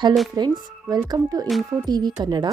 Hello friends welcome to Info T V Kannada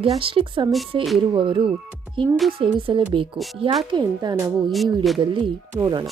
gastric ಸಮಸ್ಯೆ ಇರುವವರು ಹಿಂಗು ಸೇವಿಸಲೇಬೇಕು. ಯಾಕೆ ಅಂತ ನಾವು ಈ ವಿಡಿಯೋದಲ್ಲಿ ನೋಡೋಣ.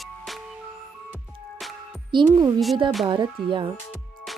ಇಂಗು ವಿವಿಧ ಭಾರತೀಯ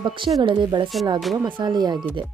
ಭಕ್ಷ್ಯಗಳಲ್ಲಿ ಬಳಸಲಾಗುವ ಮಸಾಲೆಯಾಗಿದೆ.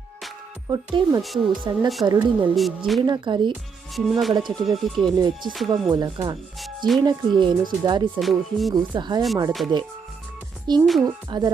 ಹೊಟ್ಟೆ ಮತ್ತು ಸಣ್ಣ ಕರುಳಿನಲ್ಲಿ ಜೀರ್ಣಕಾರಿ ಕಿಣ್ವಗಳ ಚಟುವಟಿಕೆಯನ್ನು ಹೆಚ್ಚಿಸುವ ಮೂಲಕ ಜೀರ್ಣಕ್ರಿಯೆಯನ್ನು ಸುಧಾರಿಸಲು ಹಿಂಗು ಸಹಾಯ ಮಾಡುತ್ತದೆ. ಇಂಗು ಅದರ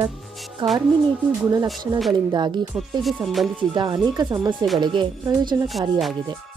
ಕಾರ್ಮಿನೇಟಿವ್ ಗುಣಲಕ್ಷಣಗಳಿಂದಾಗಿ ಹೊಟ್ಟೆಗೆ ಸಂಬಂಧಿಸಿದ ಅನೇಕ ಸಮಸ್ಯೆಗಳಿಗೆ ಪ್ರಯೋಜನಕಾರಿಯಾಗಿದೆ.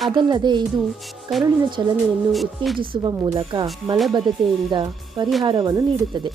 ಅದಲ್ಲದೆ ಇದು ಕರುಳಿನ ಚಲನೆಯನ್ನು ಉತ್ತೇಜಿಸುವ ಮೂಲಕ ಮಲಬದ್ಧತೆಯಿಂದ ಪರಿಹಾರವನ್ನು ನೀಡುತ್ತದೆ.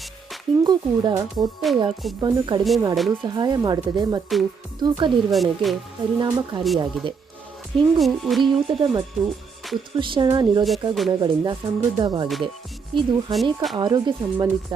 ಇಂಗು ಕೂಡ ಹೊಟ್ಟೆಯ ಕೊಬ್ಬನ್ನು ಕಡಿಮೆ ಮಾಡಲು ಸಹಾಯ ಮಾಡುತ್ತದೆ ಮತ್ತು ತೂಕ ನಿರ್ವಹಣೆಗೆ ಪರಿಣಾಮಕಾರಿಯಾಗಿದೆ. ಹಿಂಗು ಉರಿಯೂತದ ಮತ್ತು ಉತ್ಕೃಷ್ಟಣ ನಿರೋಧಕ ಗುಣಗಳಿಂದ ಸಮೃದ್ಧವಾಗಿದೆ. ಇದು ಅನೇಕ ಆರೋಗ್ಯ ಸಂಬಂಧಿತ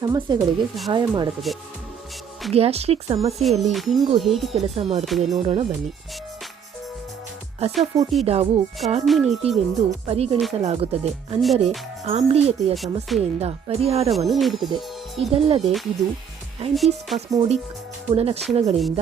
ಸಮಸ್ಯೆಗಳಿಗೆ ಸಹಾಯ ಮಾಡುತ್ತದೆ. ಗ್ಯಾಸ್ಟ್ರಿಕ್ ಸಮಸ್ಯೆಯಲ್ಲಿ ಹಿಂಗು ಹೇಗೆ ಕೆಲಸ ಮಾಡುತ್ತದೆ ನೋಡೋಣ ಬನ್ನಿ. ಅಸಫೋಟಿಡಾವು ಕಾರ್ಮಿನೇಟಿವ್ ಎಂದು ಪರಿಗಣಿಸಲಾಗುತ್ತದೆ. ಅಂದರೆ ಆಮ್ಲೀಯತೆಯ ಸಮಸ್ಯೆಯಿಂದ ಪರಿಹಾರವನ್ನು ನೀಡುತ್ತದೆ. ಇದಲ್ಲದೆ ಇದು ಆಂಟಿಸ್ಪಸ್ಮೋಡಿಕ್ ಗುಣಲಕ್ಷಣಗಳಿಂದ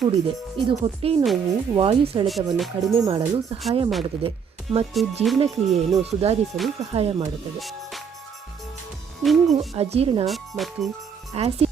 ಕೂಡಿದೆ. ಇದು ಹೊಟ್ಟೆ ನೋವು ವಾಯು ಸೆಳೆತವನ್ನು ಕಡಿಮೆ ಮಾಡಲು ಸಹಾಯ ಮಾಡುತ್ತದೆ ಮತ್ತು ಜೀರ್ಣಕ್ರಿಯೆಯನ್ನು ಸುಧಾರಿಸಲು ಸಹಾಯ ಮಾಡುತ್ತದೆ. ಇಂಗು ಅಜೀರ್ಣ ಮತ್ತು ಆಸಿಡ್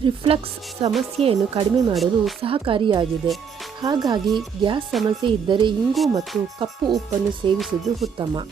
ರಿಫ್ಲಕ್ಸ್ ಸಮಸ್ಯೆಯನ್ನು ಕಡಿಮೆ ಮಾಡಲು ಸಹಕಾರಿಯಾಗಿದೆ. ಹಾಗಾಗಿ ಗ್ಯಾಸ್ ಸಮಸ್ಯೆ ಇದ್ದರೆ ಇಂಗು ಮತ್ತು ಕಪ್ಪು ಉಪ್ಪನ್ನು ಸೇವಿಸುವುದು ಉತ್ತಮ.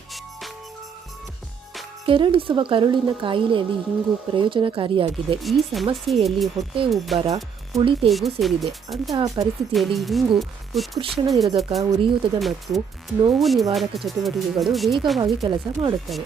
ಕೆರಳಿಸುವ ಕರುಳಿನ ಕಾಯಿಲೆಯಲ್ಲಿ ಹಿಂಗು ಪ್ರಯೋಜನಕಾರಿಯಾಗಿದೆ. ಈ ಸಮಸ್ಯೆಯಲ್ಲಿ ಹೊಟ್ಟೆ ಉಬ್ಬರ ಹುಳಿತೆಗೂ ಸೇರಿದೆ. ಅಂತಹ ಪರಿಸ್ಥಿತಿಯಲ್ಲಿ ಹಿಂಗು ಉತ್ಕೃಷ್ಟಣ ನಿರೋಧಕ, ಉರಿಯೂತದ ಮತ್ತು ನೋವು ನಿವಾರಕ ಚಟುವಟಿಕೆಗಳು ವೇಗವಾಗಿ ಕೆಲಸ ಮಾಡುತ್ತವೆ.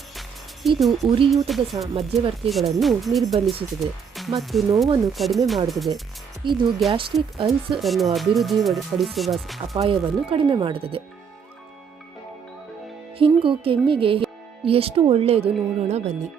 ಇದು ಉರಿಯೂತದ ಮಧ್ಯವರ್ತಿಗಳನ್ನು ನಿರ್ಬಂಧಿಸುತ್ತದೆ ಮತ್ತು ನೋವನ್ನು ಕಡಿಮೆ ಮಾಡುತ್ತದೆ. ಇದು ಗ್ಯಾಸ್ಟ್ರಿಕ್ ಅಲ್ಸ್ ಅನ್ನು ಅಭಿವೃದ್ಧಿಪಡಿಸುವ ಅಪಾಯವನ್ನು ಕಡಿಮೆ ಮಾಡುತ್ತದೆ. ಹಿಂಗು ಕೆಮ್ಮಿಗೆ ಎಷ್ಟು ಒಳ್ಳೆಯದು ನೋಡೋಣ ಬನ್ನಿ.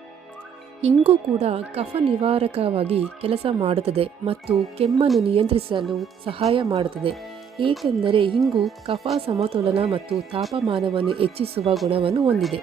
ಇಂಗು ಕೂಡ ಕಫ ನಿವಾರಕವಾಗಿ ಕೆಲಸ ಮಾಡುತ್ತದೆ ಮತ್ತು ಕೆಮ್ಮನ್ನು ನಿಯಂತ್ರಿಸಲು ಸಹಾಯ ಮಾಡುತ್ತದೆ. ಏಕೆಂದರೆ ಇಂಗು ಕಫ ಸಮತೋಲನ ಮತ್ತು ತಾಪಮಾನವನ್ನು ಹೆಚ್ಚಿಸುವ ಗುಣವನ್ನು ಹೊಂದಿದೆ.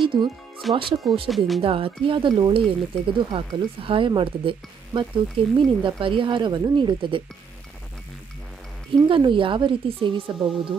ಇದು ಶ್ವಾಸಕೋಶದಿಂದ ಅತಿಯಾದ ಲೋಳೆಯನ್ನು ತೆಗೆದುಹಾಕಲು ಸಹಾಯ ಮಾಡುತ್ತದೆ ಮತ್ತು ಕೆಮ್ಮಿನಿಂದ ಪರಿಹಾರವನ್ನು ನೀಡುತ್ತದೆ. ಹಿಂಗನ್ನು ಯಾವ ರೀತಿ ಸೇವಿಸಬಹುದು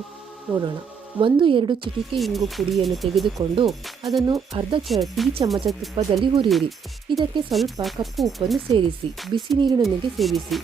ನೋಡೋಣ. ಒಂದು ಎರಡು ಚಿಟಿಕೆ ಇಂಗು ಪುಡಿಯನ್ನು ತೆಗೆದುಕೊಂಡು ಅದನ್ನು ಅರ್ಧ ಚ ಟೀ ಚಮಚ ತುಪ್ಪದಲ್ಲಿ ಹುರಿಯಿರಿ. ಇದಕ್ಕೆ ಸ್ವಲ್ಪ ಕಪ್ಪು ಉಪ್ಪನ್ನು ಸೇರಿಸಿ, ಬಿಸಿ ನೀರಿನೊಂದಿಗೆ ಸೇವಿಸಿ.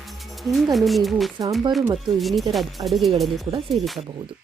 ಹಿಂಗನ್ನು ನೀವು ಸಾಂಬಾರು ಮತ್ತು ಇನ್ನಿತರ ಅಡುಗೆಗಳಲ್ಲಿ ಕೂಡ ಸೇರಿಸಬಹುದು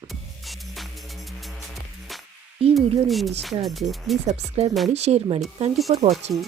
ಈ ವಿಡಿಯೋ ನಿಮಗೆ ಇಷ್ಟ ಆದರೆ ಪ್ಲೀಸ್ ಸಬ್ಸ್ಕ್ರೈಬ್ ಮಾಡಿ ಶೇರ್ ಮಾಡಿ. Thank you for watching